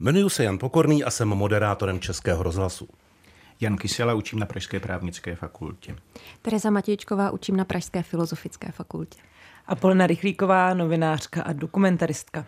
Jmenuji se Jan Pokorný a jsem moderátorem Českého rozhlasu. Jan Kysela učím na Pražské právnické fakultě. Tereza Matějčková učím na Pražské filozofické fakultě. Apolena Rychlíková, novinářka a dokumentaristka.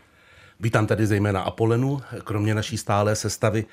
Vítám tady zejména Apolenu, kromě naší stálé sestavy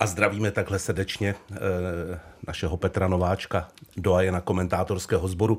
a zdravíme takhle srdečně e, našeho Petra Nováčka, doajena komentátorského sboru,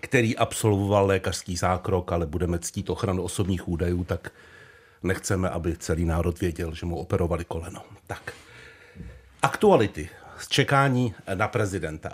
který absolvoval lékařský zákrok, ale budeme ctít ochranu osobních údajů, tak nechceme, aby celý národ věděl, že mu operovali koleno. Tak, aktuality z čekání na prezidenta.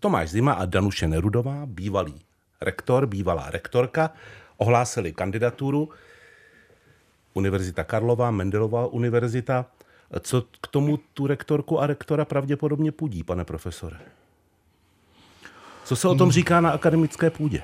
Tomáš Zima a Danuše Nerudová, bývalý rektor, bývalá rektorka, ohlásili kandidaturu. Univerzita Karlova, Mendelová univerzita. Co k tomu tu rektorku a rektora pravděpodobně půdí, pane profesore? Co se o tom říká na akademické půdě?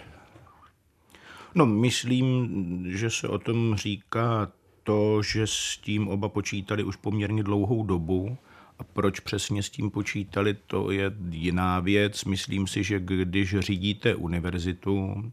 No, myslím, že se o tom říká to, že s tím oba počítali už poměrně dlouhou dobu. A proč přesně s tím počítali, to je jiná věc. Myslím si, že když řídíte univerzitu,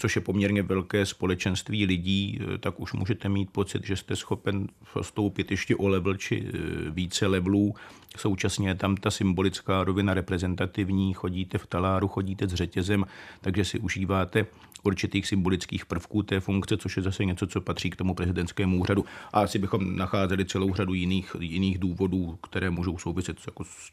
což je poměrně velké společenství lidí, tak už můžete mít pocit, že jste schopen stoupit ještě o level či e, více levelů. Současně je tam ta symbolická rovina reprezentativní, chodíte v taláru, chodíte s řetězem, takže si užíváte určitých symbolických prvků té funkce, což je zase něco, co patří k tomu prezidentskému úřadu. A asi bychom nacházeli celou řadu jiných, jiných důvodů, které můžou souviset jako s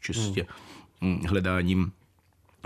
čistě hmm. hledáním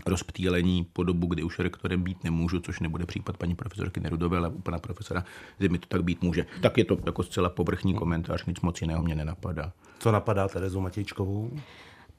rozptýlení po dobu, kdy už rektorem být nemůžu, což nebude případ paní profesorky Nerudové, ale u pana profesora Zimy to tak být může. Tak je to jako zcela povrchní komentář, nic moc jiného mě nenapadá. Co napadá Terezu Matějčkovou?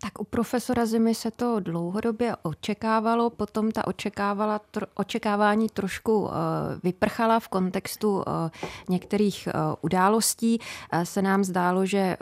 Tak u profesora Zimy se to dlouhodobě očekávalo, potom ta očekávala, tro, očekávání trošku uh, vyprchala v kontextu uh, některých uh, událostí. Se nám zdálo, že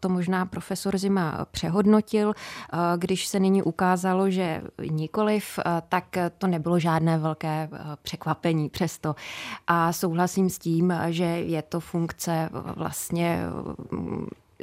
to možná profesor Zima přehodnotil. Když se nyní ukázalo, že nikoliv, tak to nebylo žádné velké překvapení přesto. A souhlasím s tím, že je to funkce vlastně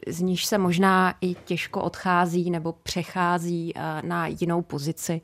z níž se možná i těžko odchází nebo přechází eh, na jinou pozici.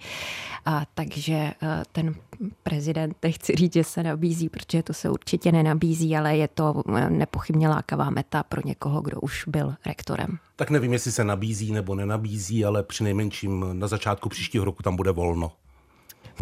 Takže eh, ten prezident, nechci říct, že se nabízí, protože to se určitě nenabízí, ale je to eh, nepochybně lákavá meta pro někoho, kdo už byl rektorem. Tak nevím, jestli se nabízí nebo nenabízí, ale při nejmenším na začátku příštího roku tam bude volno.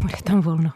Bude tam volno.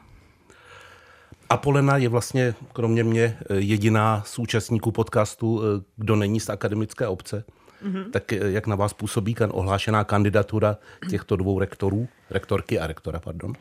Apolena je vlastně, kromě mě, eh, jediná z účastníků podcastu, eh, kdo není z akademické obce. Mm-hmm. Tak eh, jak na vás působí kan, ohlášená kandidatura těchto dvou rektorů, rektorky a rektora, pardon?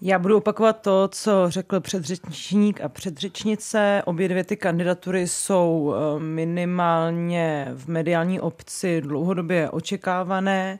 Já budu opakovat to, co řekl předřečník a předřečnice. Obě dvě ty kandidatury jsou minimálně v mediální obci dlouhodobě očekávané.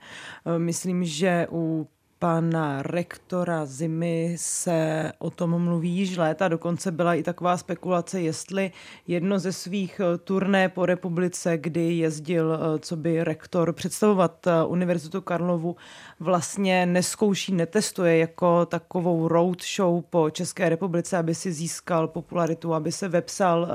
Myslím, že u pana rektora Zimy se o tom mluví již léta. Dokonce byla i taková spekulace, jestli jedno ze svých eh, turné po republice, kdy jezdil eh, co by rektor představovat eh, Univerzitu Karlovu, vlastně neskouší, netestuje jako takovou road show po České republice, aby si získal popularitu, aby se vepsal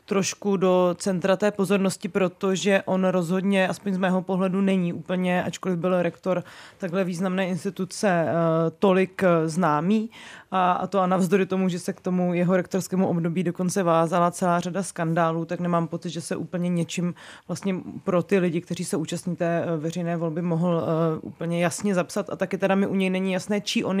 trošku do centra té pozornosti, protože on rozhodně, aspoň z mého pohledu, není úplně, ačkoliv byl rektor takhle významné instituce, eh, tolik eh, známý a, a to a navzdory tomu, že se k tomu jeho rektorskému období dokonce vázala celá řada skandálů, tak nemám pocit, že se úplně něčím vlastně pro ty lidi, kteří se účastní té eh, veřejné volby, mohl uh, úplně jasně zapsat a taky teda mi u něj není jasné, čí on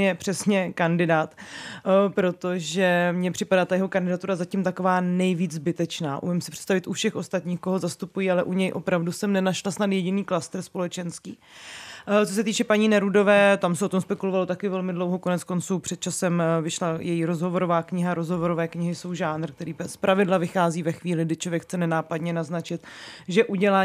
je přesně kandidát, uh, protože mně připadá ta jeho kandidatura zatím taková nejvíc zbytečná. Umím si představit u všech ostatních, koho zastupují, ale u něj opravdu jsem nenašla snad jediný klaster společenský. Eh, co se týče paní Nerudové, tam se o tom spekulovalo taky velmi dlouho. Konec konců před časem eh, vyšla její rozhovorová kniha. Rozhovorové knihy jsou žánr, který z pravidla vychází ve chvíli, kdy člověk chce nenápadně naznačit, že udělá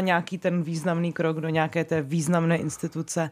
nějaký ten významný krok do nějaké té významné instituce.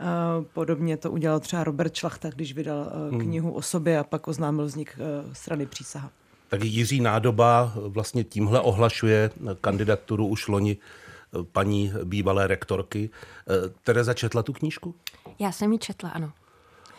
Eh, podobně to udělal třeba Robert Šlachta, když vydal hmm. knihu o sobě a pak oznámil vznik strany přísaha. Tak Jiří Nádoba vlastně tímhle ohlašuje kandidaturu už loni paní bývalé rektorky. Eh, Tereza četla tu knížku? Já jsem ji četla, ano.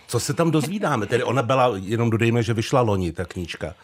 Co se tam dozvídáme? Tedy ona byla, jenom dodejme, že vyšla loni, ta knížka.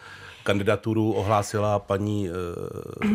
Kandidaturu ohlásila paní e,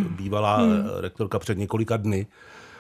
bývalá hmm. rektorka před několika dny.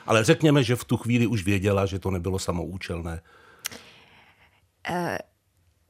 Ale řekněme, že v tu chvíli už věděla, že to nebylo samoučelné. E,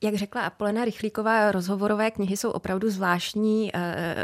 jak řekla Apolena Rychlíková, rozhovorové knihy jsou opravdu zvláštní,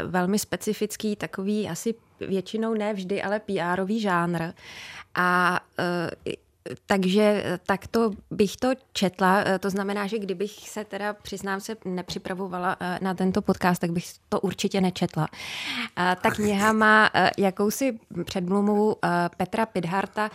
velmi specifický, takový asi většinou ne vždy, ale PR-ový žánr. A takže takto bych to četla. To znamená, že kdybych se teda, přiznám se, nepřipravovala na tento podcast, tak bych to určitě nečetla. Ta kniha má jakousi předmluvu Petra Pidharta,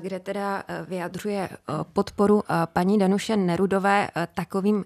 kde teda vyjadřuje podporu paní Danuše Nerudové takovým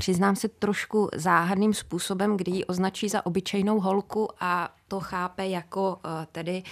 přiznám se trošku záhadným způsobem, kdy ji označí za obyčejnou holku a to chápe jako tedy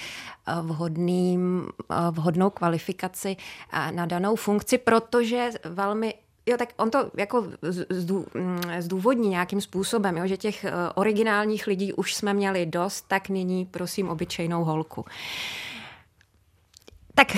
vhodný, eh, vhodnou kvalifikaci na danou funkci, protože velmi Jo, tak on to jako mm, zdůvodní nějakým způsobem, jo, že těch originálních lidí už jsme měli dost, tak nyní prosím obyčejnou holku. Tak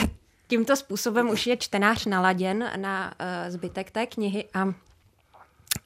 tímto způsobem už je čtenář naladěn na zbytek té knihy a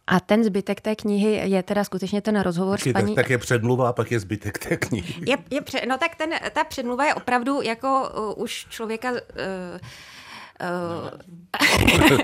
a ten zbytek té knihy je teda skutečně ten rozhovor Taky, s paní... Tak, tak je předmluva a pak je zbytek té knihy. Je, je pře... No tak ten, ta předmluva je opravdu jako uh, už člověka... Uh, Uh,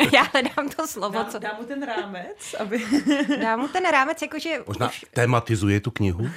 já hledám to slovo. Dám, co... dám mu ten rámec, aby... dám mu ten rámec, jakože... Možná už... tematizuje tu knihu?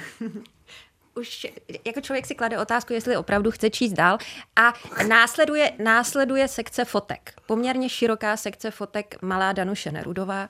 Už jako člověk si klade otázku, jestli opravdu chce číst dál. A následuje, následuje sekce fotek. Poměrně široká sekce fotek Malá Danuše Nerudová.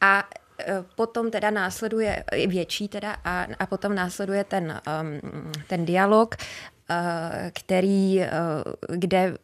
A e, potom teda následuje větší teda a, a potom následuje ten, um, ten dialog, uh, který, uh, kde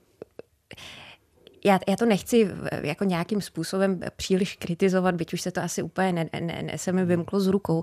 já, já to nechci jako nějakým způsobem příliš kritizovat, byť už se to asi úplně ne, ne, ne se mi vymklo z rukou,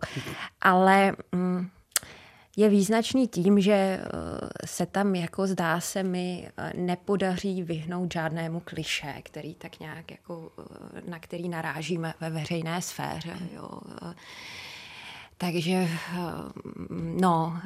ale um, je význačný tím, že eh, se tam, jako zdá se mi, eh, nepodaří vyhnout žádnému kliše, který tak nějak, jako, eh, na který narážíme ve veřejné sféře. Jo. Takže, no,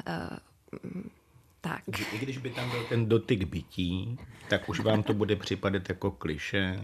tak. I když by tam byl ten dotyk bytí, tak už vám to bude připadat jako kliše.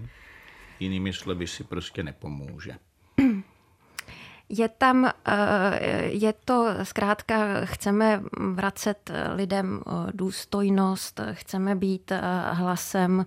Jinými slovy si prostě nepomůže. Je tam, eh, je to zkrátka, chceme vracet lidem eh, důstojnost, chceme být eh, hlasem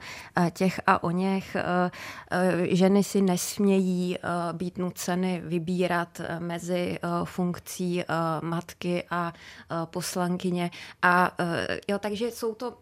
těch a o něch. Ženy si nesmějí být nuceny vybírat mezi funkcí matky a poslankyně. A jo, takže jsou to,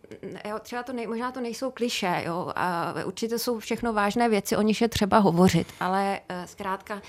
jo, třeba to nej, možná to nejsou kliše, jo, a určitě jsou všechno vážné věci, o nich je třeba hovořit, ale zkrátka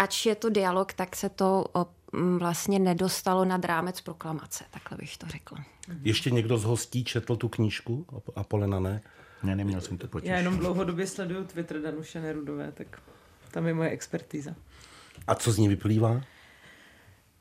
ač je to dialog, tak se to vlastně nedostalo nad rámec proklamace, takhle bych to řekla. Ještě někdo z hostí četl tu knížku? Apolena ne? Ne, neměl jsem to potěšení. Já jenom dlouhodobě sleduju Twitter Danuše Nerudové, tak tam je moje expertíza. A co z ní vyplývá?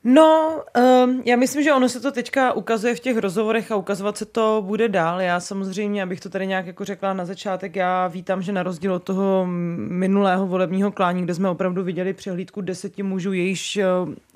No, um, já myslím, že ono se to teďka ukazuje v těch rozhovorech a ukazovat se to bude dál. Já samozřejmě, abych to tady nějak jako řekla na začátek, já vítám, že na rozdíl od toho minulého volebního klání, kde jsme opravdu viděli přehlídku deseti mužů, jejíž eh,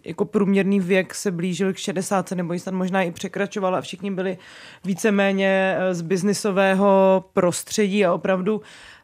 jako průměrný věk se blížil k 60 nebo snad možná i překračoval a všichni byli víceméně eh, z biznisového prostředí a opravdu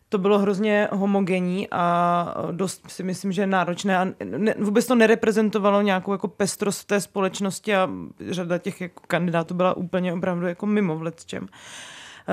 to bylo hrozně homogenní a dost si myslím, že náročné a ne, vůbec to nereprezentovalo nějakou jako pestrost té společnosti a řada těch jako kandidátů byla úplně opravdu jako mimo v letčem.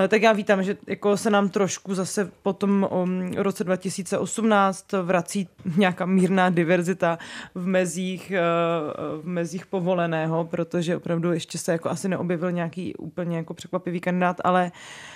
Eh, tak já vítám, že jako se nám trošku zase po tom um, roce 2018 vrací nějaká mírná diverzita v mezích, uh, v mezích povoleného, protože opravdu ještě se jako asi neobjevil nějaký úplně jako překvapivý kandidát, ale uh,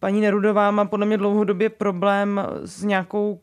Paní Nerudová má podle mě dlouhodobě problém s nějakou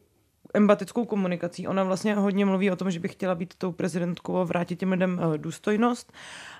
empatickou komunikací. Ona vlastně hodně mluví o tom, že by chtěla být tou prezidentkou a vrátit těm lidem eh, důstojnost,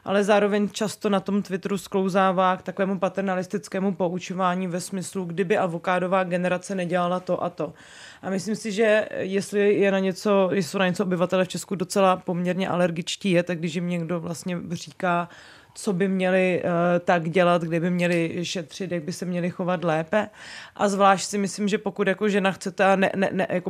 ale zároveň často na tom Twitteru sklouzává k takovému paternalistickému poučování ve smyslu, kdyby avokádová generace nedělala to a to. A myslím si, že jestli je na něco, jestli jsou na něco obyvatele v Česku docela poměrně alergičtí, je, tak když jim někdo vlastně říká, co by měli uh, tak dělat, kde by měli šetřit, jak by se měli chovat lépe. A zvlášť si myslím, že pokud jako žena chcete, a ne, ne, ne, jako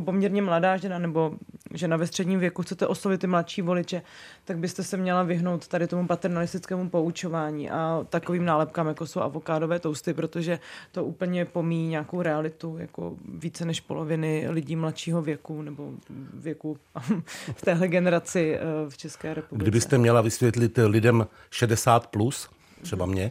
poměrně mladá žena nebo žena ve středním věku chcete oslovit ty mladší voliče, tak byste se měla vyhnout tady tomu paternalistickému poučování a takovým nálepkám, jako jsou avokádové tousty, protože to úplně pomíjí nějakou realitu, jako více než poloviny lidí mladšího věku nebo věku v téhle generaci uh, v České republice. Kdybyste měla vysvětlit lidem 60 plus, třeba mě.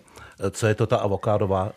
Co je to ta avokádová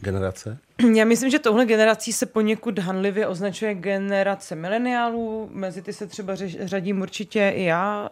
generace? Já myslím, že tohle generací se poněkud hanlivě označuje generace mileniálů, mezi ty se třeba řadím určitě i já,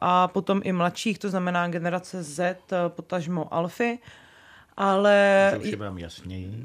a potom i mladších, to znamená generace Z, potažmo Alfy ale... To už je vám jasněji.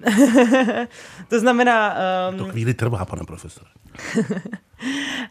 to znamená... Um... To chvíli trvá, pane profesor.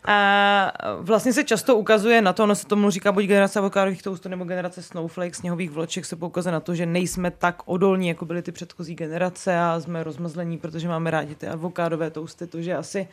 a vlastně se často ukazuje na to, ono se tomu říká buď generace avokádových toastů nebo generace snowflake, sněhových vloček, se poukazuje na to, že nejsme tak odolní, jako byly ty předchozí generace a jsme rozmazlení, protože máme rádi ty avokádové toasty, to, že asi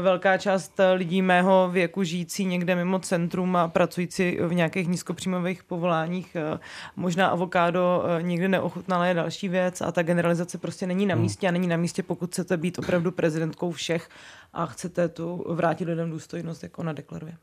velká část lidí mého věku žijící někde mimo centrum a pracující v nějakých nízkopříjmových povoláních, eh, možná avokádo eh, někde neochutnala je další věc a ta generalizace prostě není na hmm. místě a není na místě, pokud chcete být opravdu prezidentkou všech a chcete tu vrátit lidem důstojnost, jako ona deklaruje.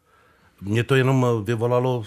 Mě to jenom vyvolalo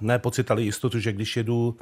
ne pocit, ale jistotu, že když jedu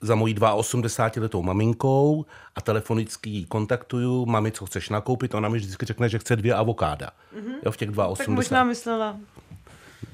za mojí 82-letou maminkou a telefonicky ji kontaktuju, mami, co chceš nakoupit, ona mi vždycky řekne, že chce dvě avokáda. Mm-hmm. Jo, v těch 82. Tak možná myslela.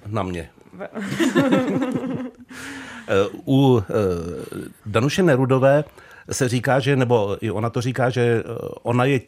Na mě. U uh, Danuše Nerudové se říká, že, nebo i ona to říká, že eh, ona je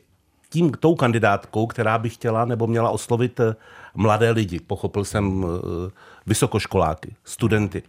tím, tou kandidátkou, která by chtěla nebo měla oslovit eh, mladé lidi. Pochopil jsem vysokoškoláky, studenty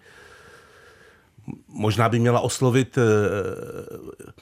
možná by měla oslovit, eh,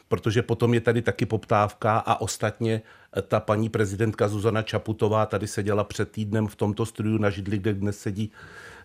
protože potom je tady taky poptávka a ostatně eh, ta paní prezidentka Zuzana Čaputová tady seděla před týdnem v tomto studiu na židli, kde dnes sedí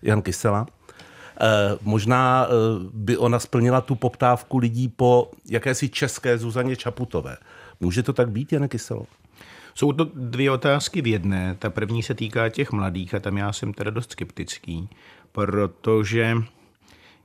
Jan Kysela. Eh, možná by ona splnila tu poptávku lidí po jakési české Zuzaně Čaputové. Může to tak být, Jan Kyselo? Jsou to dvě otázky v jedné. Ta první se týká těch mladých a tam já jsem teda dost skeptický, protože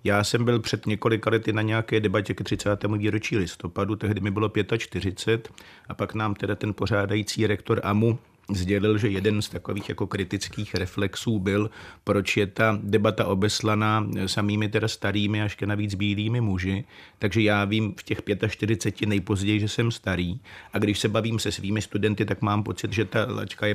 já jsem byl před několika lety na nějaké debatě k 30. výročí listopadu, tehdy mi bylo 45 a pak nám teda ten pořádající rektor AMU sdělil, že jeden z takových jako kritických reflexů byl, proč je ta debata obeslaná samými teda starými až ke navíc bílými muži. Takže já vím v těch 45 nejpozději, že jsem starý a když se bavím se svými studenty, tak mám pocit, že ta lačka je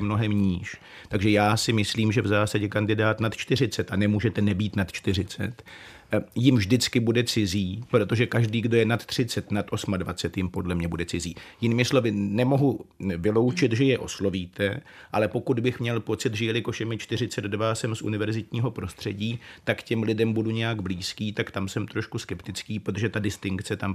mnohem níž. Takže já si myslím, že v zásadě kandidát nad 40 a nemůžete nebýt nad 40 Eh, jim vždycky bude cizí, protože každý, kdo je nad 30, nad 28, jim podle mě bude cizí. Jinými slovy, nemohu vyloučit, že je oslovíte, ale pokud bych měl pocit, že jelikož je mi 42, jsem z univerzitního prostředí, tak těm lidem budu nějak blízký, tak tam jsem trošku skeptický, protože ta distinkce tam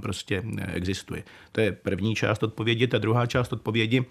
prostě eh, existuje. To je první část odpovědi. Ta druhá část odpovědi,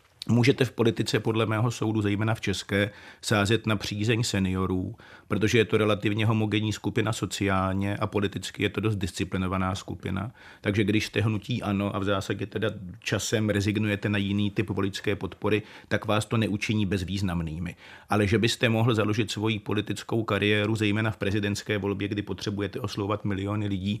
Můžete v politice, podle mého soudu, zejména v České, sázet na přízeň seniorů, protože je to relativně homogenní skupina sociálně a politicky je to dost disciplinovaná skupina. Takže když jste hnutí ano a v zásadě teda časem rezignujete na jiný typ voličské podpory, tak vás to neučiní bezvýznamnými. Ale že byste mohl založit svoji politickou kariéru, zejména v prezidentské volbě, kdy potřebujete oslovovat miliony lidí,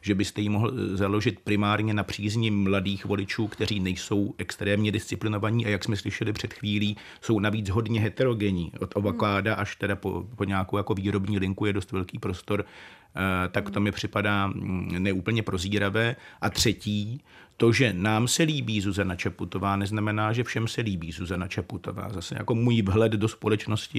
že byste ji mohl založit primárně na přízni mladých voličů, kteří nejsou extrémně disciplinovaní a jak jsme slyšeli před chvílí, jsou navíc hodně heterogenní. Od avokáda až teda po, po nějakou jako výrobní linku je dost velký prostor, eh, tak to mi připadá mm, neúplně prozíravé. A třetí, to, že nám se líbí Zuzana Čaputová, neznamená, že všem se líbí Zuzana Čaputová. Zase jako můj vhled do společnosti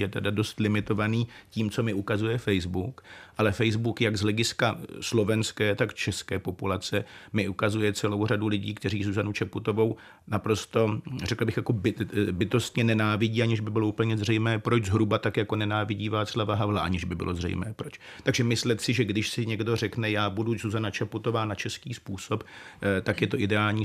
je teda dost limitovaný tím, co mi ukazuje Facebook, ale Facebook jak z hlediska slovenské, tak české populace mi ukazuje celou řadu lidí, kteří Zuzanu Čaputovou naprosto, řekl bych, jako byt, bytostně nenávidí, aniž by bylo úplně zřejmé, proč zhruba tak jako nenávidí Václava Havla, aniž by bylo zřejmé, proč. Takže myslet si, že když si někdo řekne, já budu Zuzana Čaputová na český způsob, eh, tak je to ideální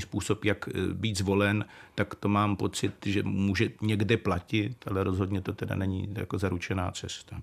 způsob, jak eh, být zvolen, tak to mám pocit, že může někde platit, ale rozhodně to teda není jako zaručená cesta.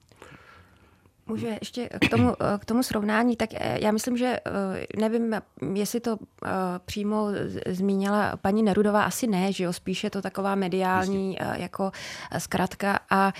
Můžu ještě k tomu, k tomu srovnání, tak eh, já myslím, že eh, nevím, jestli to eh, přímo zmínila paní Nerudová, asi ne, že jo, spíše to taková mediální jako zkratka, a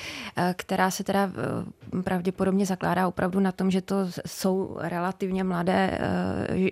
která se teda pravděpodobně zakládá opravdu na tom, že to jsou relativně mladé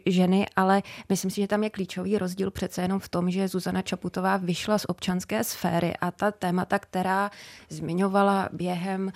ženy, ale myslím si, že tam je klíčový rozdíl přece jenom v tom, že Zuzana Čaputová vyšla z občanské sféry a ta témata, která zmiňovala během,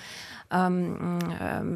um,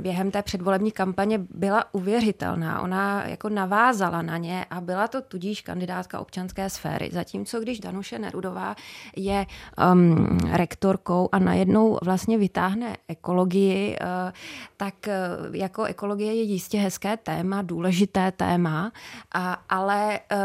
během během té předvolební kampaně byla uvěřitelná. Ona jako navázala na ně a byla to tudíž kandidátka občanské sféry. Zatímco když Danuše Nerudová je um, rektorkou a najednou vlastně vytáhne ekologii, uh, tak uh, jako ekologie je jistě hezké téma, důležité téma, a, ale uh,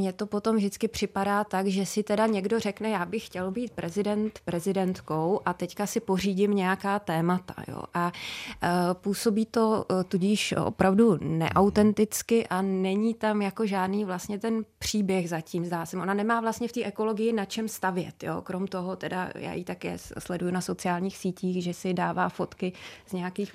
mně to potom vždycky připadá tak, že si teda někdo řekne, já bych chtěl být prezident, prezidentkou a teďka si pořídím nějaká témata. Jo. A uh, působí to uh, tudíž opravdu neautenticky a není tam jako žádný vlastně ten příběh zatím, zdá se. Ona nemá vlastně v té ekologii na čem stavět. Jo. Krom toho, teda já ji také sleduju na sociálních sítích, že si dává fotky z nějakých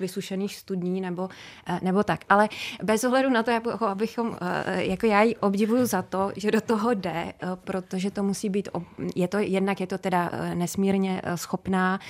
vysušených studní nebo, uh, nebo tak. Ale bez ohledu na to, jako, abychom, uh, jako já ji obdivuju za to, že do toho jde, protože to musí být, je to, jednak je to teda nesmírně schopná,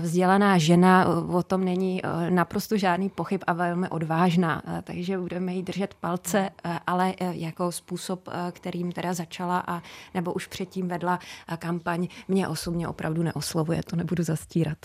vzdělaná žena, o tom není naprosto žádný pochyb a velmi odvážná, takže budeme jí držet palce, ale jako způsob, kterým teda začala a nebo už předtím vedla kampaň, mě osobně opravdu neoslovuje, to nebudu zastírat.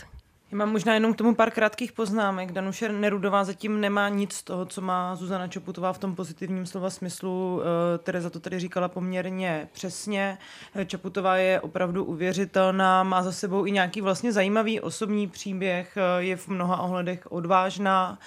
Já mám možná jenom k tomu pár krátkých poznámek. Danuše Nerudová zatím nemá nic z toho, co má Zuzana Čoputová v tom pozitivním slova smyslu. Eh, Tereza to tady říkala poměrně přesně. Eh, Čaputová je opravdu uvěřitelná, má za sebou i nějaký vlastně zajímavý osobní příběh, eh, je v mnoha ohledech odvážná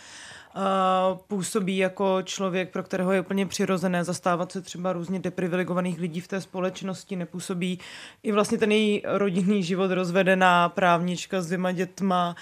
působí jako člověk, pro kterého je úplně přirozené zastávat se třeba různě deprivilegovaných lidí v té společnosti, nepůsobí i vlastně ten její rodinný život, rozvedená právnička s dvěma dětma,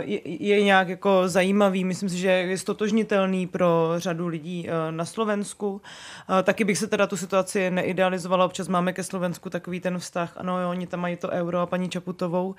je, je nějak jako zajímavý, myslím si, že je stotožnitelný pro řadu lidí na Slovensku. Taky bych se teda tu situaci neidealizovala, občas máme ke Slovensku takový ten vztah, ano, jo, oni tam mají to euro a paní Čaputovou,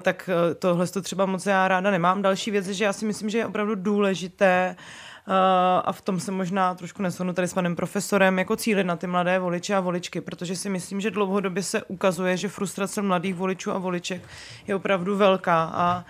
tak tohle to třeba moc já ráda nemám. Další věc je, že já si myslím, že je opravdu důležité důležité a v tom se možná trošku neshodnu tady s panem profesorem, jako cílit na ty mladé voliče a voličky, protože si myslím, že dlouhodobě se ukazuje, že frustrace mladých voličů a voliček je opravdu velká a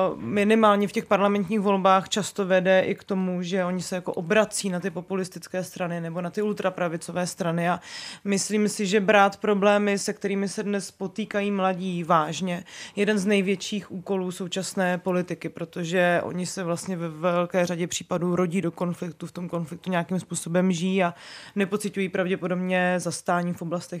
uh, minimálně v těch parlamentních volbách často vede i k tomu, že oni se jako obrací na ty populistické strany nebo na ty ultrapravicové strany a myslím si, že brát problémy, se kterými se dnes potýkají mladí vážně, jeden z největších úkolů současné politiky, protože oni se vlastně ve velké řadě případů rodí do konfliktu, v tom konfliktu nějakým způsobem žijí a nepocitují pravděpodobně zastání v oblastech,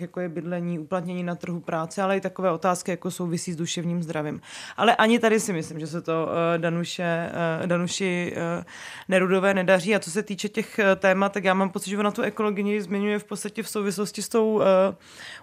jako je bydlení, uplatnění na trhu práce, ale i takové otázky, jako souvisí s duševním zdravím. Ale ani tady si myslím, že se to uh, Danuše, uh, Danuši uh, Nerudové nedaří. A co se týče těch témat, tak já mám pocit, že ona tu ekologii zmiňuje v podstatě v souvislosti s tou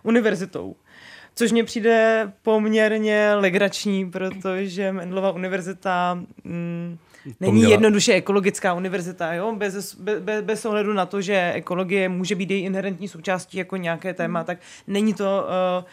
univerzitou což mně přijde poměrně legrační, protože Mendlova univerzita mm, není Poměla. jednoduše ekologická univerzita, jo? Bez, bez, bez ohledu na to, že ekologie může být její inherentní součástí jako nějaké téma, mm. tak není to uh,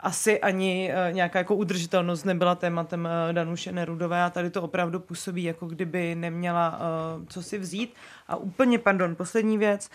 asi ani uh, nějaká jako udržitelnost nebyla tématem uh, Danuše Nerudové a tady to opravdu působí, jako kdyby neměla uh, co si vzít. A úplně, pardon, poslední věc.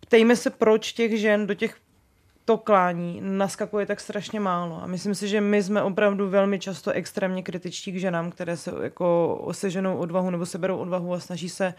Ptejme se, proč těch žen do těch to klání naskakuje tak strašně málo. A myslím si, že my jsme opravdu velmi často extrémně kritičtí k ženám, které se jako oseženou odvahu nebo seberou odvahu a snaží se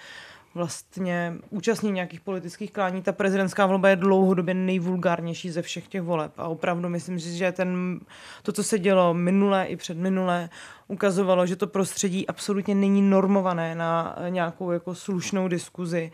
vlastně účastní nějakých politických klání. Ta prezidentská volba je dlouhodobě nejvulgárnější ze všech těch voleb. A opravdu myslím si, že ten, to, co se dělo minulé i předminulé, ukazovalo, že to prostředí absolutně není normované na nějakou jako slušnou diskuzi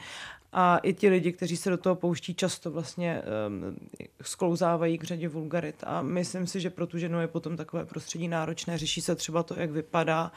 a i ti lidi, kteří se do toho pouští, často vlastně um, sklouzávají k řadě vulgarit. A myslím si, že pro tu ženu je potom takové prostředí náročné. Řeší se třeba to, jak vypadá,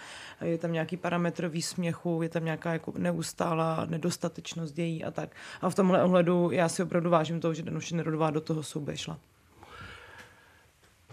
je tam nějaký parametr výsměchu, je tam nějaká jako neustálá nedostatečnost její a tak. A v tomhle ohledu já si opravdu vážím toho, že Danuše Nerudová do toho souboje šla.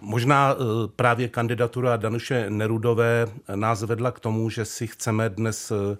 Možná eh, právě kandidatura Danuše Nerudové nás vedla k tomu, že si chceme dnes eh,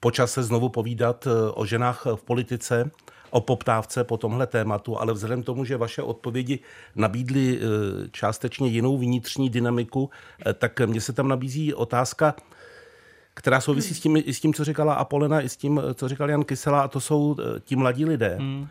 počase znovu povídat eh, o ženách v politice, o poptávce po tomhle tématu, ale vzhledem k tomu, že vaše odpovědi nabídly eh, částečně jinou vnitřní dynamiku, eh, tak mně se tam nabízí otázka, která souvisí s tím, i s tím, co říkala Apolena, i s tím, co říkal Jan Kysela, a to jsou ti mladí lidé. Hmm.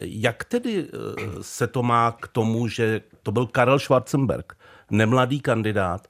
Jak tedy se to má k tomu, že to byl Karel Schwarzenberg, nemladý kandidát,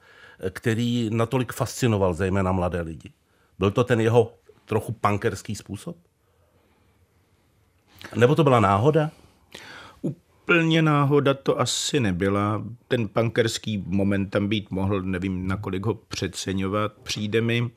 který natolik fascinoval zejména mladé lidi? Byl to ten jeho trochu punkerský způsob? Nebo to byla náhoda? Úplně náhoda to asi nebyla. Ten punkerský moment tam být mohl, nevím, nakolik ho přeceňovat. Přijde mi,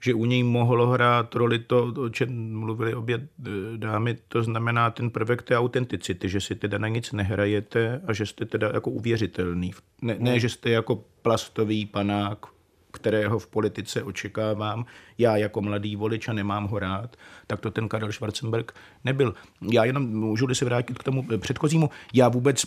že u něj mohlo hrát roli to, o čem mluvili obě eh, dámy, to znamená ten prvek té autenticity, že si teda na nic nehrajete a že jste teda jako uvěřitelný. Ne, ne že jste jako plastový panák kterého v politice očekávám, já jako mladý volič a nemám ho rád, tak to ten Karel Schwarzenberg nebyl. Já jenom můžu se vrátit k tomu předchozímu. Já vůbec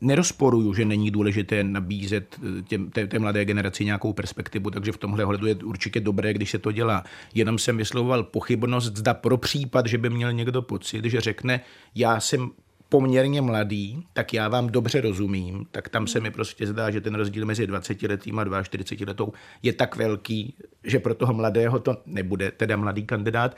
nerozporuju, že není důležité nabízet těm, té, té mladé generaci nějakou perspektivu, takže v tomhle ohledu je určitě dobré, když se to dělá. Jenom jsem vyslovoval pochybnost, zda pro případ, že by měl někdo pocit, že řekne, já jsem poměrně mladý, tak já vám dobře rozumím, tak tam se mi prostě zdá, že ten rozdíl mezi 20 letým a 42 letou je tak velký, že pro toho mladého to nebude teda mladý kandidát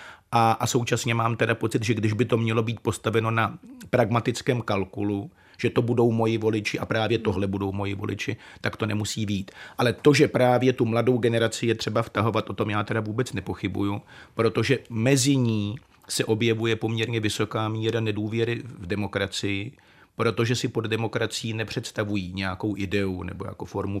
a, a současně mám teda pocit, že když by to mělo být postaveno na pragmatickém kalkulu, že to budou moji voliči a právě tohle budou moji voliči, tak to nemusí být. Ale to, že právě tu mladou generaci je třeba vtahovat, o tom já teda vůbec nepochybuju, protože mezi ní se objevuje poměrně vysoká míra nedůvěry v demokracii, protože si pod demokracií nepředstavují nějakou ideu nebo jako formu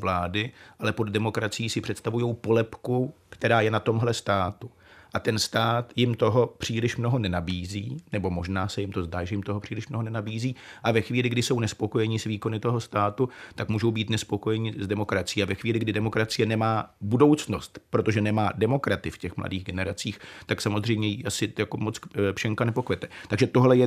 vlády, ale pod demokracií si představují polepku, která je na tomhle státu a ten stát jim toho příliš mnoho nenabízí, nebo možná se jim to zdá, že jim toho příliš mnoho nenabízí. A ve chvíli, kdy jsou nespokojení s výkony toho státu, tak můžou být nespokojení s demokracií. A ve chvíli, kdy demokracie nemá budoucnost, protože nemá demokraty v těch mladých generacích, tak samozřejmě asi jako moc eh, pšenka nepokvete. Takže tohle je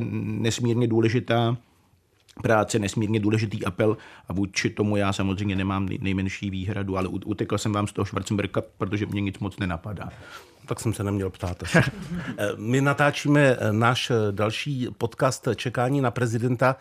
nesmírně důležitá práce, nesmírně důležitý apel a vůči tomu já samozřejmě nemám nejmenší výhradu, ale utekl jsem vám z toho Schwarzenberga, protože mě nic moc nenapadá tak jsem se neměl ptát. My natáčíme náš další podcast Čekání na prezidenta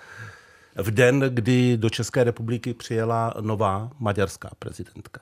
v den, kdy do České republiky přijela nová maďarská prezidentka.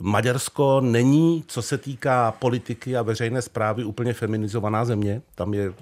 Maďarsko není, co se týká politiky a veřejné zprávy, úplně feminizovaná země. Tam je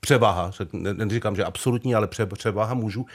převaha, neříkám, že absolutní, ale převaha mužů.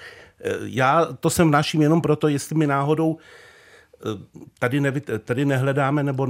Já to sem vnáším jenom proto, jestli mi náhodou tady, nevy, tady nehledáme nebo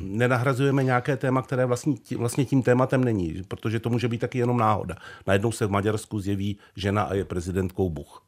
nenahrazujeme nějaké téma, které vlastně, vlastně tím tématem není, protože to může být taky jenom náhoda. Najednou se v Maďarsku zjeví žena a je prezidentkou Buch.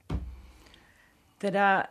Teda...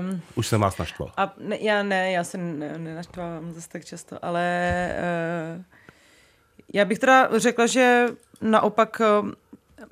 Um, Už jsem vás naštval. A ne, já ne, já se nenaštvávám zase tak často, ale uh, já bych teda řekla, že naopak uh,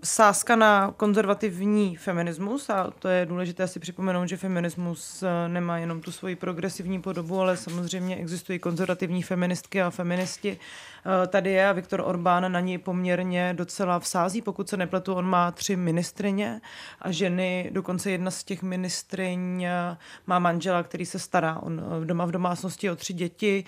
sázka na konzervativní feminismus a to je důležité si připomenout, že feminismus eh, nemá jenom tu svoji progresivní podobu, ale samozřejmě existují konzervativní feministky a feministi Eh, tady je a Viktor Orbán na ní poměrně docela vsází. Pokud se nepletu, on má tři ministrině a ženy, dokonce jedna z těch ministryň eh, má manžela, který se stará on doma v domácnosti o tři děti.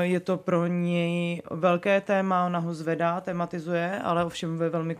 Je to pro něj velké téma, ona ho zvedá, tematizuje, ale ovšem ve velmi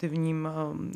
konzervativním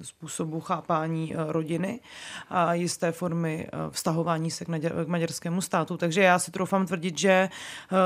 způsobu chápání rodiny a jisté formy vztahování se k maďarskému státu. Takže já si troufám tvrdit, že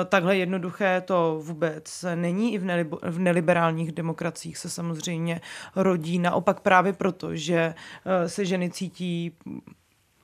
takhle jednoduché to vůbec není. I v, neliberálních demokraciích se samozřejmě rodí naopak právě proto, že eh, se ženy cítí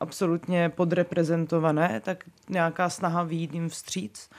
absolutně podreprezentované, tak nějaká snaha výjít jim vstříc.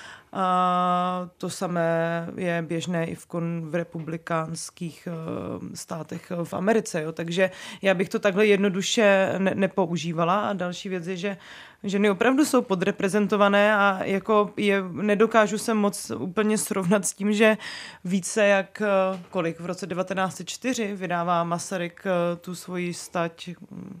A to samé je běžné i v, kon, v republikánských uh, státech v Americe. Jo. Takže já bych to takhle jednoduše ne, nepoužívala. A další věc je, že ženy opravdu jsou podreprezentované a jako je, nedokážu se moc úplně srovnat s tím, že více jak eh, kolik v roce 1904 vydává Masaryk eh, tu svoji stať hm,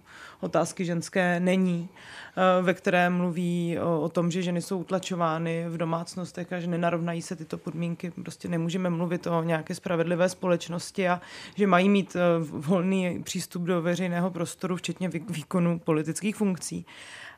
otázky ženské není, eh, ve které mluví o, o tom, že ženy jsou utlačovány v domácnostech a že nenarovnají se tyto podmínky. Prostě nemůžeme mluvit o nějaké spravedlivé společnosti a že mají mít volný přístup do veřejného prostoru, včetně výkonu politických funkcí.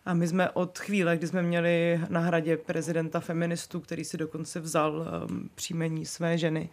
A my jsme od chvíle, kdy jsme měli na hradě prezidenta feministů, který si dokonce vzal um, příjmení své ženy,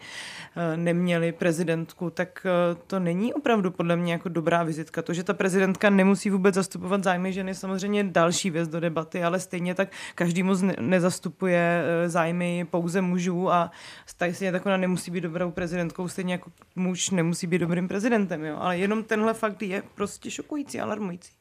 uh, neměli prezidentku, tak uh, to není opravdu podle mě jako dobrá vizitka. To, že ta prezidentka nemusí vůbec zastupovat zájmy ženy, samozřejmě další věc do debaty, ale stejně tak každý moc nezastupuje uh, zájmy pouze mužů a stejně tak ona nemusí být dobrou prezidentkou, stejně jako muž nemusí být dobrým prezidentem. Jo? Ale jenom tenhle fakt je prostě šokující, alarmující.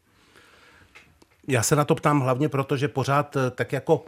Já se na to ptám hlavně proto, že pořád eh, tak jako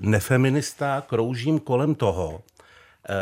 nefeminista kroužím kolem toho eh,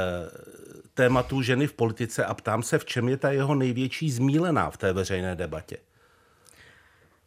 tématu ženy v politice a ptám se, v čem je ta jeho největší zmílená v té veřejné debatě.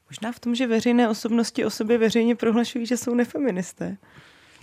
Možná v tom, že veřejné osobnosti o sobě veřejně prohlašují, že jsou nefeministé.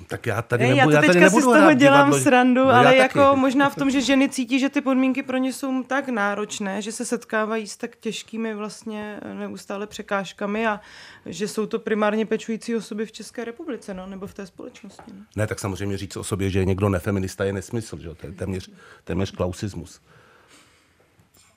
Tak já tady ne, nebudu, já, já to tady teďka nebudu si z toho dělám divadlo. srandu, No, já ale taky. jako možná v tom, že ženy cítí, že ty podmínky pro ně jsou tak náročné, že se setkávají s tak těžkými vlastně neustále překážkami a že jsou to primárně pečující osoby v České republice, no, nebo v té společnosti. No. Ne, tak samozřejmě říct o sobě, že je někdo nefeminista, je nesmysl, že jo? To je téměř, téměř klausismus.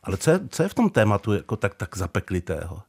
Ale co je, co je v tom tématu jako tak, tak zapeklitého?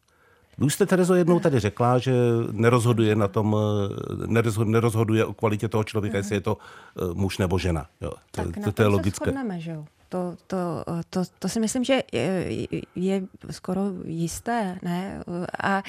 Vy už jste, Terezo, jednou tady řekla, že nerozhoduje na tom, eh, nerozhoduje, nerozhoduje o kvalitě toho člověka, jestli je to eh, muž nebo žena. Jo, to, Tak to, na to, je logické. shodneme, že jo? To, to, to, to si myslím, že je, je skoro jisté. Ne? A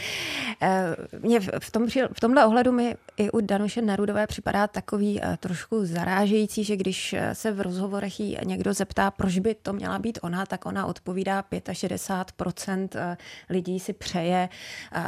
eh, mě v, tom, v tomhle ohledu mi i u Danuše Nerudové připadá takový eh, trošku zarážející, že když eh, se v rozhovorech jí někdo zeptá, proč by to měla být ona, tak ona odpovídá 65% eh, lidí si přeje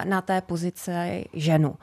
na té pozici ženu.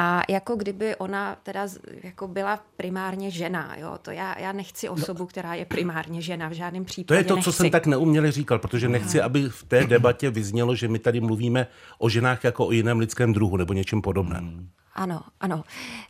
A jako kdyby ona teda jako byla primárně žena, jo, to já, já nechci osobu, která je primárně žena, v žádném To případě je to, co nechci. jsem tak neuměle říkal, protože nechci, aby v té debatě vyznělo, že my tady mluvíme o ženách jako o jiném lidském druhu nebo něčem podobném. Ano, ano.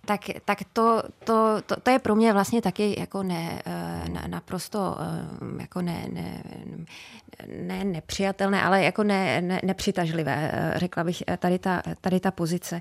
Tak, tak to, to, to, to je pro mě vlastně taky jako ne, eh, na, naprosto eh, jako ne, ne, ne nepřijatelné, ale jako ne, ne, nepřitažlivé, eh, řekla bych, tady ta, tady ta pozice.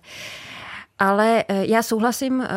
Ale eh, já souhlasím eh,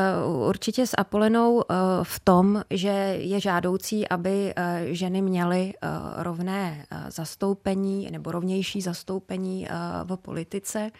určitě s Apolenou eh, v tom, že je žádoucí, aby ženy měly rovné zastoupení nebo rovnější zastoupení v politice.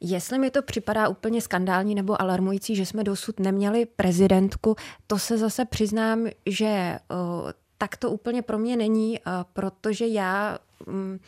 Jestli mi to připadá úplně skandální nebo alarmující, že jsme dosud neměli prezidentku, to se zase přiznám, že tak to úplně pro mě není, protože já um,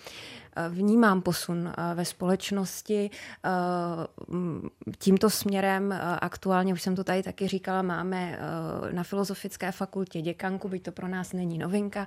vnímám posun uh, ve společnosti mm, tímto směrem. uh, Aktuálně, už jsem to tady taky říkala, máme na Filozofické fakultě děkanku, byť to pro nás není novinka,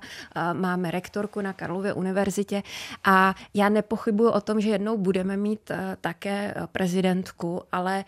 máme rektorku na Karlově univerzitě a já nepochybuju o tom, že jednou budeme mít také prezidentku, ale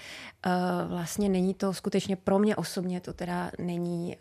vlastně není to skutečně pro mě osobně, to teda není,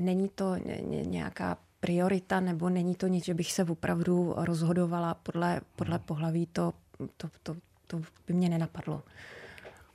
není to ně- ně- nějaká priorita, nebo není to nic, že bych se opravdu rozhodovala podle, podle pohlaví, to, to, to, to by mě nenapadlo.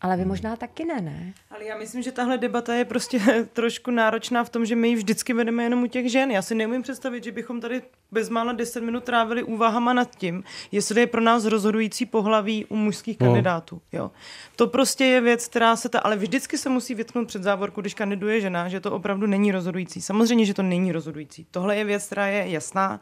Ale vy možná taky ne, ne? Ale já myslím, že tahle debata je prostě trošku náročná v tom, že my ji vždycky vedeme jenom u těch žen. Já si neumím představit, že bychom tady bezmála 10 minut trávili úvahama nad tím, jestli je pro nás rozhodující pohlaví u mužských No. kandidátů. Jo. To prostě je věc, která se ta, ale vždycky se musí vytknout před závorku, když kandiduje žena, že to opravdu není rozhodující. Samozřejmě, že to není rozhodující. Tohle je věc, která je jasná.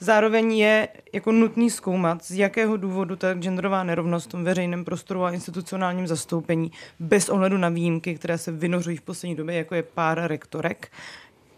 Zároveň je jako nutný zkoumat, z jakého důvodu ta genderová nerovnost v tom veřejném prostoru a institucionálním zastoupení, bez ohledu na výjimky, které se vynořují v poslední době, jako je pár rektorek,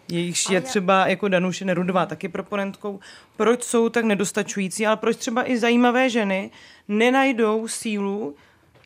jejichž je třeba jako Danuše Nerudová taky proponentkou, proč jsou tak nedostačující, ale proč třeba i zajímavé ženy nenajdou sílu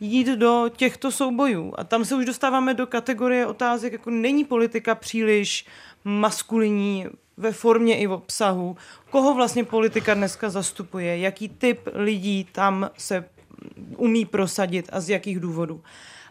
jít do těchto soubojů. A tam se už dostáváme do kategorie otázek, jako není politika příliš maskulinní ve formě i v obsahu. Koho vlastně politika dneska zastupuje? Jaký typ lidí tam se umí prosadit a z jakých důvodů?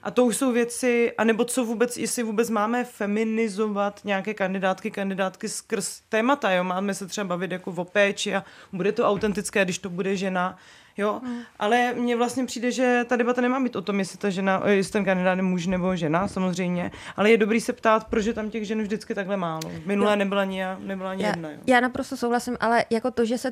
A to už jsou věci, anebo co vůbec, jestli vůbec máme feminizovat nějaké kandidátky, kandidátky skrz témata, jo? Máme se třeba bavit jako o péči a bude to autentické, když to bude žena, jo? Hmm. Ale mně vlastně přijde, že ta debata nemá být o tom, jestli ta žena, eh, jestli ten kandidát je muž nebo žena, samozřejmě, ale je dobrý se ptát, proč je tam těch žen vždycky takhle málo. Minulé nebyla ani, nebyla ani Já, jedna, jo? já naprosto souhlasím, ale jako to, že se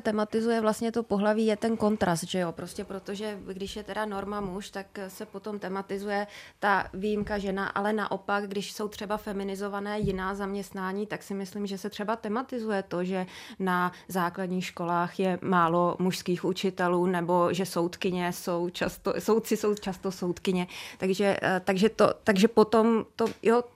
tematizuje vlastně to pohlaví, je ten kontrast, že jo? Prostě protože když je teda norma muž, tak se potom tematizuje ta výjimka žena, ale naopak, když jsou třeba feminizované jiná zaměstnání, tak si myslím, že se třeba tematizuje to, že na základních školách je málo mužských učitelů, nebo že soudkyně jsou často, soudci jsou často soudkyně, takže, eh, takže, to, takže potom to, jo,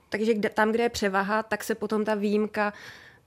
takže kde, tam, kde je převaha, tak se potom ta výjimka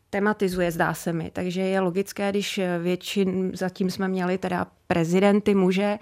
tematizuje, zdá se mi. Takže je logické, když většin, zatím jsme měli teda prezidenty muže,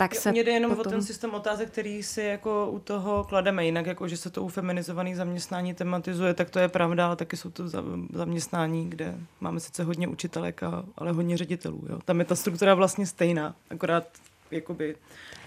tak se Mně jde jenom potom... o ten systém otázek, který si jako u toho klademe jinak, jako že se to u feminizovaných zaměstnání tematizuje, tak to je pravda, ale taky jsou to za- zaměstnání, kde máme sice hodně učitelek, a, ale hodně ředitelů. Jo. Tam je ta struktura vlastně stejná, akorát jakoby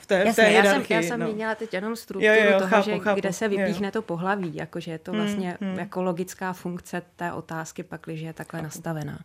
v té, v té Jasně, já jsem, já jsem no. měla teď jenom strukturu Jo, jo, jo, toho, chápu, že chápu. kde se Jo, jo. vypíchne to pohlaví, jakože je to Hmm, vlastně hmm. jako logická funkce té otázky, pakliže je takhle nastavená.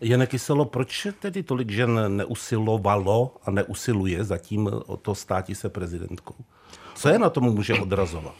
Jene Kyselo, proč tedy tolik žen neusilovalo a neusiluje zatím o to státi se prezidentkou? Co je na tom může odrazovat?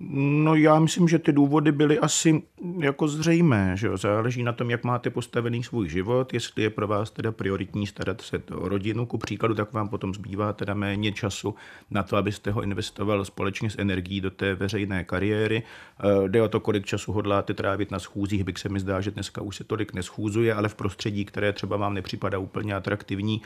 No já myslím, že ty důvody byly asi jako zřejmé. Že jo? Záleží na tom, jak máte postavený svůj život, jestli je pro vás teda prioritní starat se o rodinu, ku příkladu, tak vám potom zbývá teda méně času na to, abyste ho investoval společně s energií do té veřejné kariéry. Eh, jde o to, kolik času hodláte trávit na schůzích, byť se mi zdá, že dneska už se tolik neschůzuje, ale v prostředí, které třeba vám nepřipadá úplně atraktivní,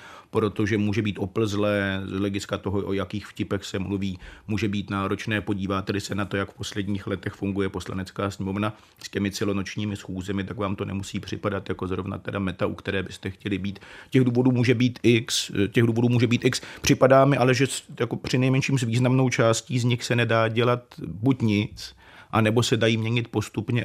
protože může být oplzlé z hlediska toho, o jakých vtipech se mluví, může být náročné, podíváte se na to, jak v posledních letech funguje poslanecká sněmovna s těmi celonočními schůzemi, tak vám to nemusí připadat jako zrovna teda meta, u které byste chtěli být. Těch důvodů může být X, těch důvodů může být X. Připadá mi ale, že jako při nejmenším s významnou částí z nich se nedá dělat buď nic, a nebo se dají měnit postupně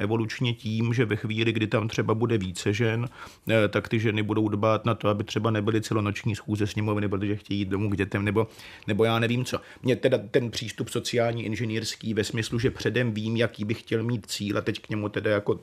evolučně tím, že ve chvíli, kdy tam třeba bude více žen, eh, tak ty ženy budou dbát na to, aby třeba nebyly celonoční schůze sněmovny, protože chtějí jít domů k dětem, nebo, nebo já nevím co. Mně teda ten přístup sociální inženýrský ve smyslu, že předem vím, jaký bych chtěl mít cíl a teď k němu teda jako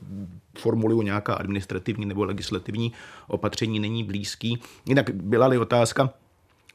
formuluju nějaká administrativní nebo legislativní opatření, není blízký. Jinak byla-li otázka,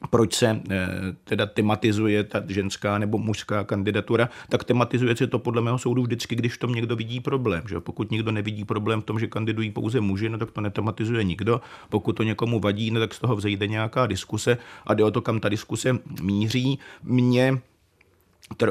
proč se eh, teda tematizuje ta ženská nebo mužská kandidatura, tak tematizuje se to podle mého soudu vždycky, když v tom někdo vidí problém. Že? Pokud někdo nevidí problém v tom, že kandidují pouze muži, no tak to netematizuje nikdo. Pokud to někomu vadí, no tak z toho vzejde nějaká diskuse a jde o to, kam ta diskuse míří. Mně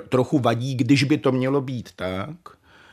trochu vadí, když by to mělo být tak,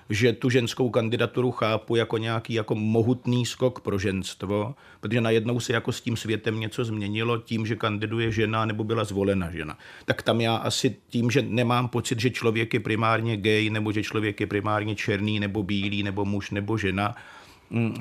že tu ženskou kandidaturu chápu jako nějaký jako mohutný skok pro ženstvo, protože najednou se jako s tím světem něco změnilo tím, že kandiduje žena nebo byla zvolena žena. Tak tam já asi tím, že nemám pocit, že člověk je primárně gay, nebo že člověk je primárně černý, nebo bílý, nebo muž, nebo žena,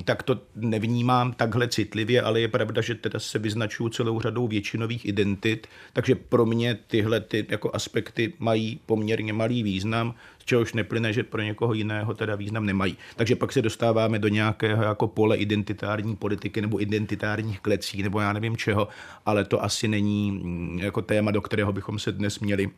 tak to nevnímám takhle citlivě, ale je pravda, že teda se vyznačují celou řadou většinových identit, takže pro mě tyhle ty jako aspekty mají poměrně malý význam z čehož neplyne, že pro někoho jiného teda význam nemají. Takže pak se dostáváme do nějakého jako pole identitární politiky nebo identitárních klecí nebo já nevím čeho, ale to asi není mm, jako téma, do kterého bychom se dnes měli,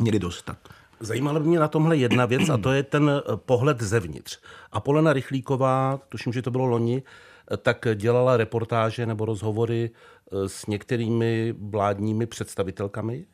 měli dostat. Zajímala by mě na tomhle jedna věc a to je ten eh, pohled zevnitř. Apolena Rychlíková, tuším, že to bylo loni, eh, tak dělala reportáže nebo rozhovory eh, s některými vládními představitelkami.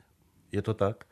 Je to tak?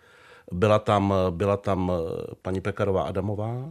Byla tam, byla tam paní Pekarová Adamová?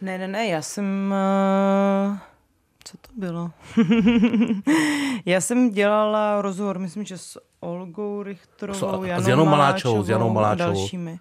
Ne, ne, ne, já jsem... Co to bylo? já jsem dělala rozhovor, myslím, že s Olgou Richterovou, Janou, s Janou Maláčovou, s Janou Maláčovou. a dalšími.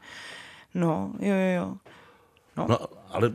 No, jo, jo, jo. No. no, ale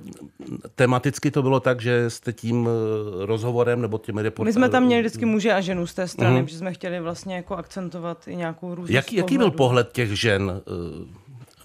tematicky to bylo tak, že jste tím eh, rozhovorem nebo těmi reportáři... My jsme tam měli vždycky muže a ženu z té strany, mm-hmm. protože jsme chtěli vlastně jako akcentovat i nějakou různost Jak, Jaký byl pohled těch žen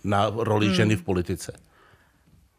na roli hmm. ženy v politice?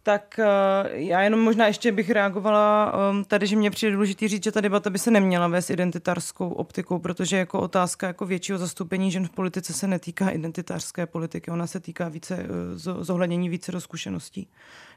Tak eh, já jenom možná ještě bych reagovala ehm, tady, že mě přijde důležitý říct, že ta debata by se neměla vést identitářskou optikou, protože jako otázka jako většího zastoupení žen v politice se netýká identitářské politiky, ona se týká více eh, zohlednění více do zkušeností.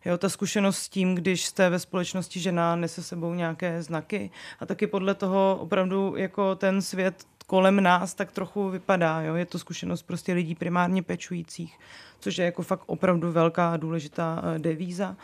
Jo, ta zkušenost s tím, když jste ve společnosti žena, nese sebou nějaké znaky a taky podle toho opravdu jako ten svět kolem nás tak trochu vypadá. Jo? Je to zkušenost prostě lidí primárně pečujících což je jako fakt opravdu velká a důležitá eh, devíza.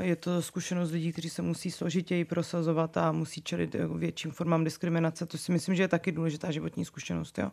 Je to zkušenost lidí, kteří se musí složitěji prosazovat a musí čelit eh, větším formám diskriminace. To si myslím, že je taky důležitá životní zkušenost. Jo.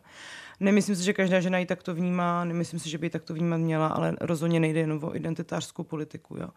Nemyslím si, že každá žena ji takto vnímá, nemyslím si, že by ji takto vnímat měla, ale rozhodně nejde jen o identitářskou politiku. Jo.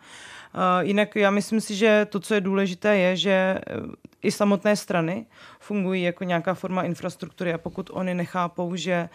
Jinak já myslím si, že to, co je důležité, je, že eh, i samotné strany fungují jako nějaká forma infrastruktury a pokud oni nechápou, že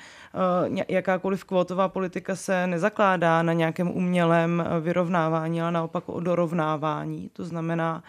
jakákoliv kvotová politika se nez nezakládá na nějakém umělém eh, vyrovnávání, ale naopak o dorovnávání. To znamená,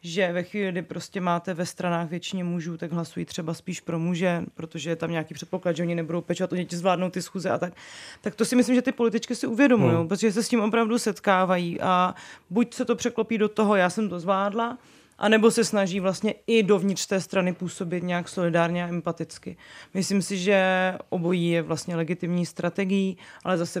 že ve chvíli, kdy prostě máte ve stranách většině mužů, tak hlasují třeba spíš pro muže, protože je tam nějaký předpoklad, že oni nebudou pečovat, oni zvládnou ty schůze a tak. Tak to si myslím, že ty političky si uvědomují, hmm. protože se s tím opravdu setkávají a buď se to překlopí do toho, já jsem to zvládla, a nebo se snaží vlastně i dovnitř té strany působit nějak solidárně a empaticky. Myslím si, že obojí je vlastně legitimní strategií, ale zase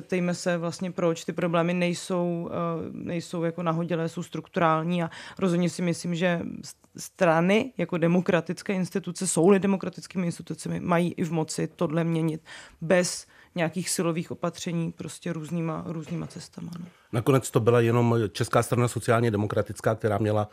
ptejme se vlastně, proč ty problémy nejsou, eh, nejsou jako nahodilé, jsou strukturální a rozhodně si myslím, že strany jako demokratické instituce, jsou-li demokratickými institucemi, mají i v moci tohle měnit bez nějakých silových opatření prostě různýma, různýma cestama. No. Nakonec to byla jenom Česká strana sociálně demokratická, která měla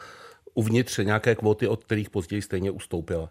uvnitř nějaké kvóty, od kterých později stejně ustoupila.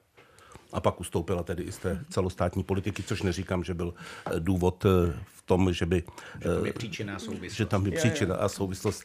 A pak ustoupila tedy i z té celostátní politiky, což neříkám, že byl eh, důvod eh, v tom, že by... Že tam je příčina souvislost. Že tam je příčina a souvislost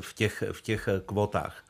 v těch, v těch kvotách.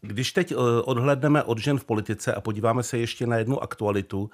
Když teď odhledneme od žen v politice a podíváme se ještě na jednu aktualitu,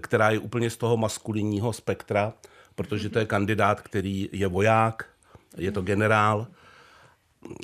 která je úplně z toho maskulinního spektra, protože to je kandidát, který je voják, je to generál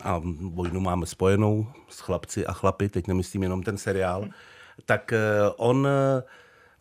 a vojnu máme spojenou s chlapci a chlapy, teď nemyslím jenom ten seriál, tak eh, on eh,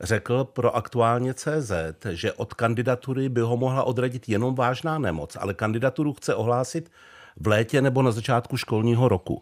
řekl pro aktuálně CZ, že od kandidatury by ho mohla odradit jenom vážná nemoc, ale kandidaturu chce ohlásit v létě nebo na začátku školního roku.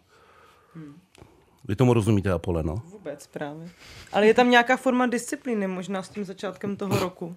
Vy tomu rozumíte, Apoleno? Vůbec právě. Ale je tam nějaká forma disciplíny možná s tím začátkem toho roku.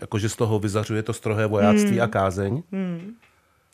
Jakože z toho vyzařuje to strohé vojáctví hmm. a kázeň? Hmm.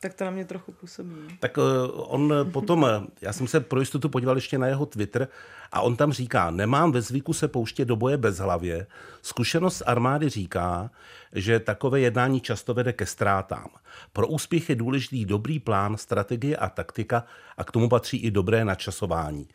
Tak to na mě trochu působí. Tak eh, on potom, eh, já jsem se pro jistotu podíval ještě na jeho Twitter a on tam říká, nemám ve zvyku se pouštět do boje bez hlavě. Zkušenost armády říká, že takové jednání často vede ke ztrátám. Pro úspěch je důležitý dobrý plán, strategie a taktika a k tomu patří i dobré načasování.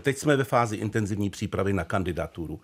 Teď jsme ve fázi intenzivní přípravy na kandidaturu.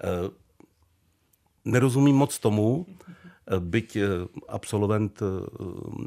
Eh, nerozumím moc tomu, byť eh, absolvent eh,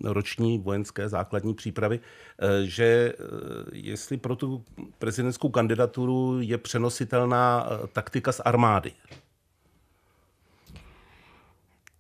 roční vojenské základní přípravy, eh, že jestli pro tu prezidentskou kandidaturu je přenositelná taktika z armády.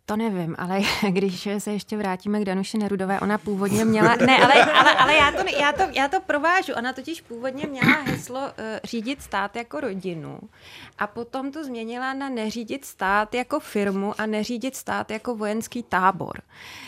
To nevím, ale když se ještě vrátíme k Danuše Nerudové, ona původně měla, ne, ale, ale, ale já, to, já, to, já to provážu, ona totiž původně měla heslo uh, řídit stát jako rodinu a potom to změnila na neřídit stát jako firmu a neřídit stát jako vojenský tábor.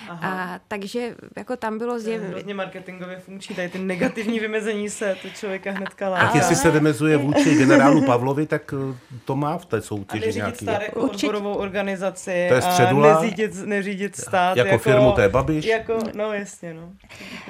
A, takže jako tam bylo zjevně... Hrozně marketingově funkční, tady ty negativní vymezení se to člověka hnedka láká. Tak jestli se vymezuje vůči generálu Pavlovi, tak eh, to má v té soutěži a nějaký... stát jako odborovou organizaci. To je středula neřídit, neřídit stát. Jako, jako firmu, to je Babiš. Jako, no jasně, no.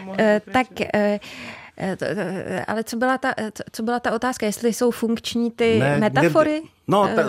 Uh, tak, uh, ale co byla, ta, co byla ta otázka, jestli jsou funkční ty ne, metafory? Ne, no, ta,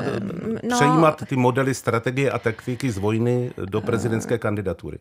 no, přejímat ty modely strategie a taktiky z vojny do prezidentské kandidatury.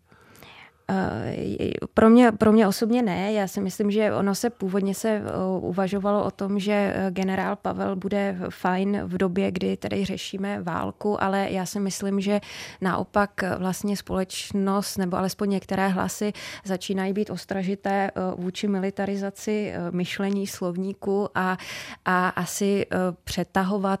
Eh, pro mě, pro mě osobně ne. Já si myslím, že ono se původně se eh, uvažovalo o tom, že eh, generál Pavel bude fajn v době, kdy tady řešíme válku, ale já si myslím, že naopak vlastně společnost nebo alespoň některé hlasy začínají být ostražité vůči militarizaci myšlení slovníku a, a asi přetahovat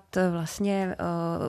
vlastně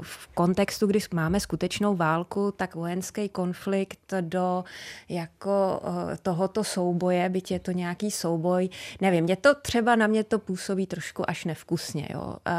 v kontextu, kdy máme skutečnou válku, tak vojenský konflikt do jak jako eh, tohoto souboje, byť je to nějaký souboj, nevím, mě to třeba na mě to působí trošku až nevkusně. Jo. Eh,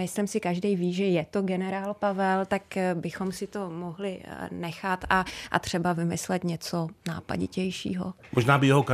myslím si, každý ví, že je to generál Pavel, tak eh, bychom si to mohli nechat a, a třeba vymyslet něco nápaditějšího. Možná by jeho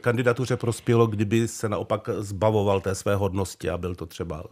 kandidatuře prospělo, kdyby se naopak zbavoval té své hodnosti a byl to třeba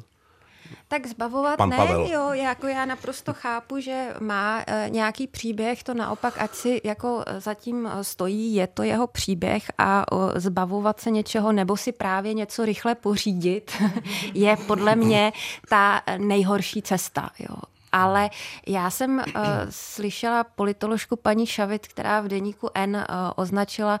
tak zbavovat Pan ne, Pavel. jo, jako já naprosto chápu, že má e, nějaký příběh, to naopak, ať si jako zatím stojí, je to jeho příběh a e, zbavovat se něčeho nebo si právě něco rychle pořídit je podle mě ta nejhorší cesta, jo ale já jsem uh, slyšela politoložku paní Šavit, která v deníku N uh, označila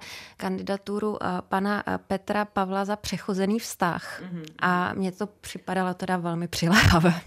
kandidaturu uh, pana Petra Pavla za přechozený vztah. Mm-hmm. A mně to připadalo teda velmi přiléhavé.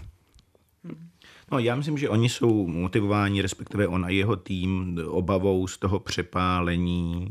No, já myslím, že oni jsou motivováni, respektive on a jeho tým, obavou z toho přepálení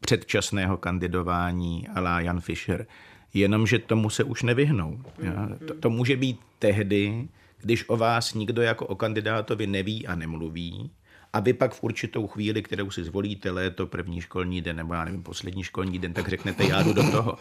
předčasného kandidování la Jan Fischer. Jenomže tomu se už nevyhnou. Ja? To, to může být tehdy, když o vás nikdo jako o kandidátovi neví a nemluví, a vy pak v určitou chvíli, kterou si zvolíte, léto, první školní den, nebo já nevím, poslední školní den, tak řeknete, já jdu do toho.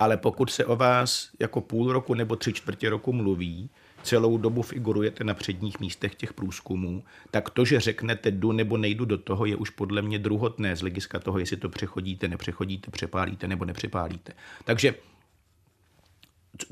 Ale pokud se o vás jako půl roku nebo tři čtvrtě roku mluví, celou dobu figurujete na předních místech těch průzkumů, tak to, že řeknete jdu nebo nejdu do toho, je už podle mě druhotné z hlediska toho, jestli to přechodíte, nepřechodíte, přepálíte nebo nepřepálíte. Takže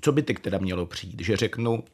co by teď teda mělo přijít? Že řeknu,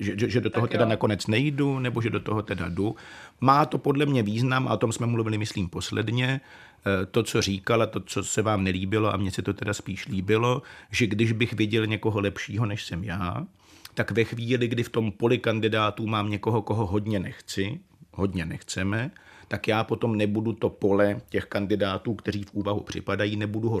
že, že, že do toho tak teda jo. nakonec nejdu, nebo že do toho teda jdu. Má to podle mě význam, a o tom jsme mluvili, myslím, posledně, eh, to, co říkala, to, co se vám nelíbilo, a mně se to teda spíš líbilo, že když bych viděl někoho lepšího, než jsem já, tak ve chvíli, kdy v tom poli kandidátů mám někoho, koho hodně nechci, hodně nechceme, tak já potom nebudu to pole těch kandidátů, kteří v úvahu připadají, nebudu ho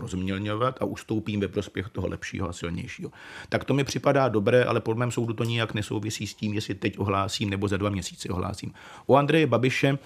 rozmělňovat a ustoupím ve prospěch toho lepšího a silnějšího. Tak to mi připadá dobré, ale podle mém soudu to nijak nesouvisí s tím, jestli teď ohlásím nebo za dva měsíce ohlásím. U Andreje Babiše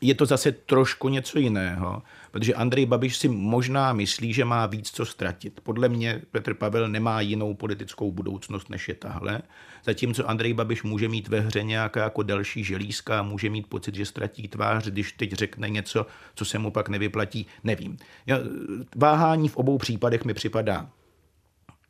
je to zase trošku něco jiného, protože Andrej Babiš si možná myslí, že má víc co ztratit. Podle mě Petr Pavel nemá jinou politickou budoucnost, než je tahle. Zatímco Andrej Babiš může mít ve hře nějaká jako další želízka, může mít pocit, že ztratí tvář, když teď řekne něco, co se mu pak nevyplatí, nevím. Váhání v obou případech mi připadá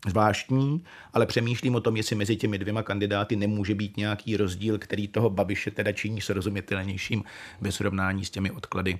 zvláštní, ale přemýšlím o tom, jestli mezi těmi dvěma kandidáty nemůže být nějaký rozdíl, který toho Babiše teda činí srozumitelnějším ve srovnání s těmi odklady,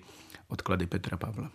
odklady Petra Pavla.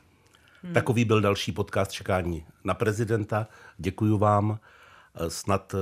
Hmm. Takový byl další podcast Čekání na prezidenta. Děkuji vám. Snad eh,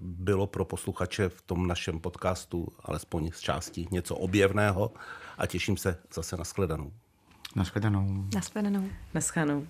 bylo pro posluchače v tom našem podcastu alespoň z části něco objevného a těším se zase na shledanou. Na shledanou. Na shledanou. Na shledanou.